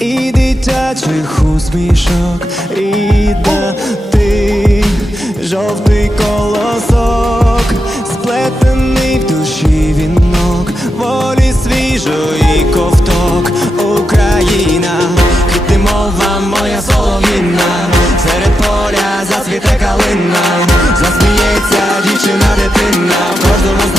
і дитячих усмішок. і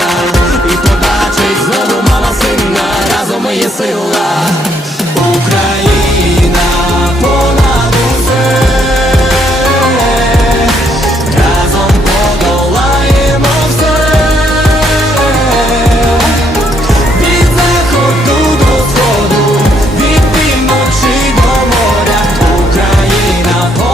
єдина, і побачить знову мама сина, разом ми сила,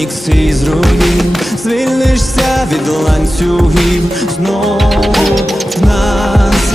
домік свій з руїн звільнишся від ланцюгів. Знову в нас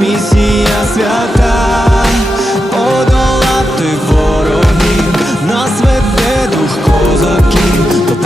місія свята, подолати ворогів, нас веде дух козаків.